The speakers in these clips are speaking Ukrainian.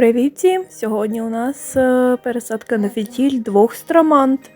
Привіт! Сьогодні у нас е, пересадка на фітіль двох стромант,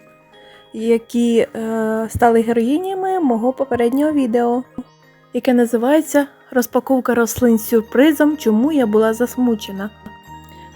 які е, стали героїнями мого попереднього відео, яке називається Розпаковка рослин з сюрпризом, чому я була засмучена.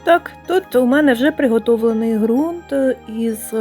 Так, тут у мене вже приготовлений ґрунт е, із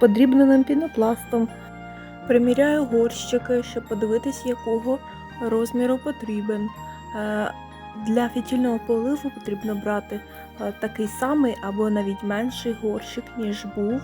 подрібненим пінопластом. Приміряю горщики, щоб подивитись, якого розміру потрібен. Е, Для фітільного поливу потрібно брати е, такий самий або навіть менший горщик, ніж був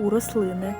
у рослини.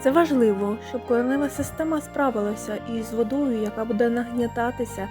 Це важливо, щоб коренева система справилася із водою, яка буде нагнітатися е,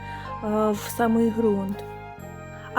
в самий ґрунт.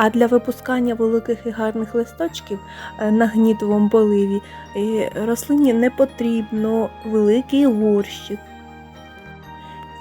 А для випускання великих і гарних листочків е, на гнітовому поливі е, рослині не потрібно великий горщик.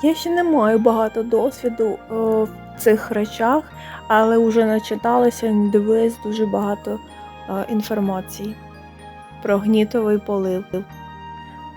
Я ще не маю багато досвіду е, в цих речах, але вже начиталася і дивилась дуже багато інформації про гнітовий полив.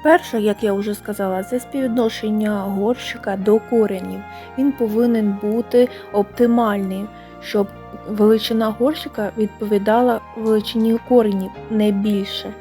Перше, як я вже сказала, це співвідношення горщика до коренів. Він повинен бути оптимальний, щоб величина горщика відповідала величині коренів, не більше.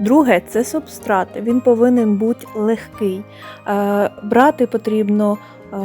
Друге це субстрат. Він повинен бути легкий. Е, брати потрібно е,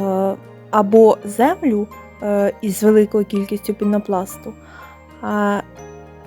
або землю е, із великою кількістю пінопласту,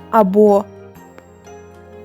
або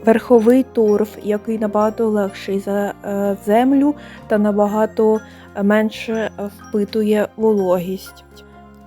верховий торф, який набагато легший за землю та набагато менше впитує вологість.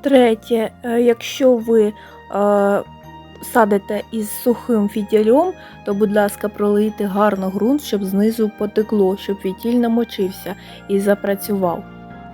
Третє, е, якщо ви е, садите із сухим фітільом, то, будь ласка, пролийте гарно ґрунт, щоб знизу потекло, щоб фітіль намочився і запрацював.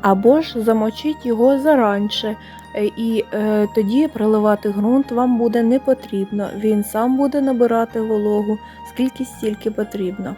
Або ж замочіть його заранше, е, і е, тоді проливати ґрунт вам буде не потрібно. Він сам буде набирати вологу, скільки стільки потрібно.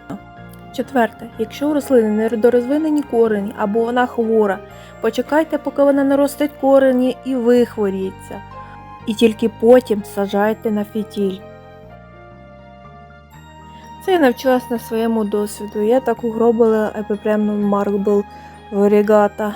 Четверте, якщо у рослини недорозвинені корені або вона хвора, почекайте, поки вона наростить корені і вихворіється. І тільки потім саджайте на фітіль. Це я навчилась на своєму досвіду. Я так угробила епіпремну Маркбл Варігата.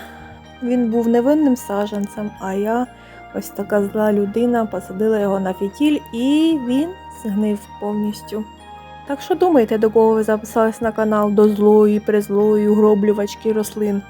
Він був невинним саджанцем, а я, ось така зла людина, посадила його на фітіль і він згнив повністю. Так що думайте, до кого ви записались на канал до злої, призлої, угроблювачки рослин.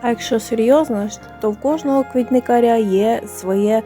А якщо серйозно, то в кожного квітникаря є своє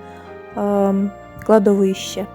ем, кладовище.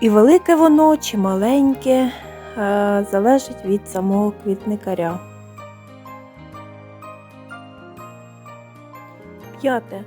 І велике воно чи маленьке е, залежить від самого квітникаря. П'яте.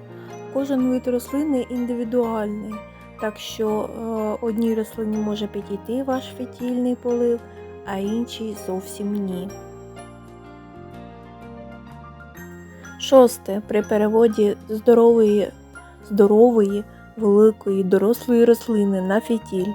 Кожен вид рослини індивідуальний, так що е, одній рослині може підійти ваш фітільний полив, а іншій зовсім ні. Шосте. При переводі здорової, здорової, великої, дорослої рослини на фітіль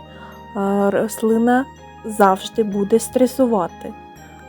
е, рослина завжди буде стресувати,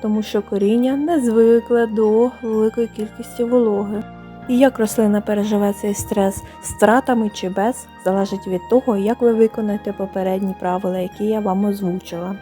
тому що коріння не звикле до великої кількості вологи. І як рослина переживе цей стрес з втратами чи без, залежить від того, як ви виконаєте попередні правила, які я вам озвучила.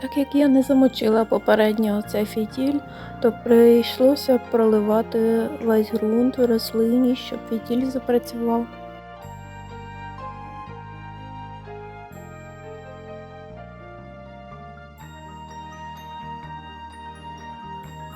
Так як я не замочила попередньо цей фітіль, то прийшлося проливати весь ґрунт у рослині, щоб фітіль запрацював.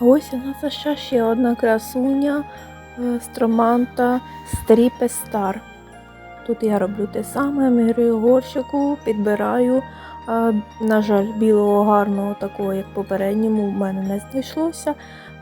А ось у нас ще ще одна красуня строманта Стріпе Стар. Тут я роблю те саме, мірюю горщику, підбираю. На жаль, білого гарного, такого, як попередньому, в мене не знайшлося.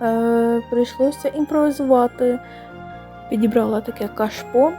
Е, прийшлося імпровізувати. Підібрала таке кашпо,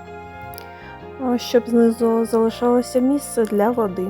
щоб знизу залишалося місце для води.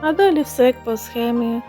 А далі все як по схемі.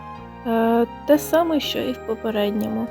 Е, те саме, що і в попередньому.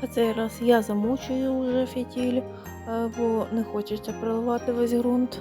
А цей раз я замучую вже фітіль, е, бо не хочеться проливати весь ґрунт.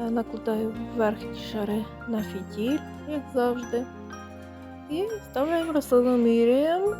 Е, Накладаю верхні шари на фітіль, як завжди. І вставляємо рослину міряємо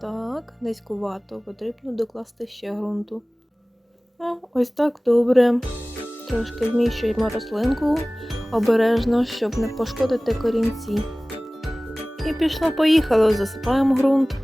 Так, низькувато, потрібно докласти ще ґрунту. О, ось так добре. Трошки зміщуємо рослинку обережно, щоб не пошкодити корінці. І пішло, поїхало, засипаємо ґрунт.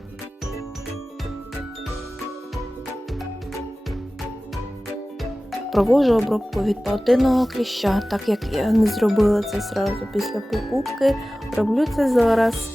Провожу обробку від паутинного кліща, так як я не зробила це зразу після покупки. Роблю це зараз.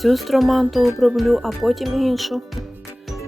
Цю строманту оброблю, а потім іншу.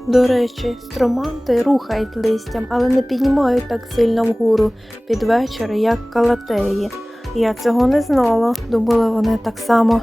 До речі, строманти рухають листям, але не піднімають так сильно вгору під вечір, як калатеї. Я цього не знала. Думала, вони так само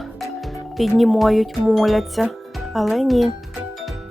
піднімають, моляться. Але ні.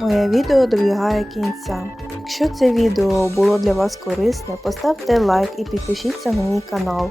Моє відео добігає кінця. Якщо це відео було для вас корисне, поставте лайк і підпишіться на мій канал.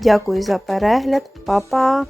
Дякую за перегляд, Па-па!